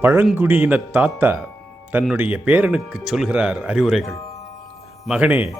பழங்குடியின தாத்தா தன்னுடைய பேரனுக்கு சொல்கிறார் அறிவுரைகள். மகனே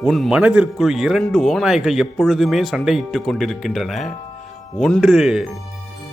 உன் மனதிற்குள் இரண்டு ஓநாய்கள் எப்பொழுதுமே சண்டையிட்டு கொண்டிருக்கின்றன. ஒன்று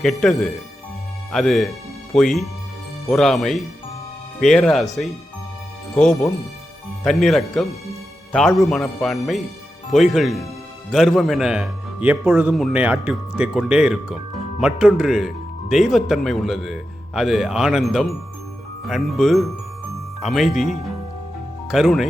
கெட்டது அது பொய் பொறாமை பேராசை கோபம் தன்னிறக்கம் தாழ்வு மனப்பான்மை பொய்கள் கர்வம் என எப்பொழுதும் உன்னை ஆட்டித்துக் கொண்டே இருக்கும். மற்றொன்று தெய்வத்தன்மை உள்ளது. அது ஆனந்தம் அன்பு அமைதி கருணை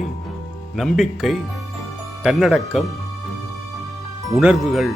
நம்பிக்கை தன்னடக்கம் உணர்வுகள்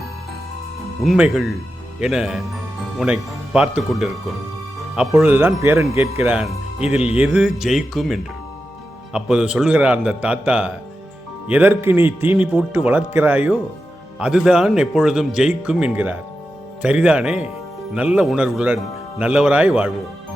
உண்மைகள் என உன்னை பார்த்து கொண்டிருக்கும். அப்பொழுதுதான் பேரன் கேட்கிறான் இதில் எது ஜெயிக்கும் என்று? அப்போது சொல்கிறார் அந்த தாத்தா எதற்கு நீ தீனி போட்டு வளர்க்கிறாயோ அதுதான் எப்பொழுதும் ஜெயிக்கும் என்கிறார். சரிதானே? நல்ல உணர்வுடன் நல்லவராய் வாழ்வோம்.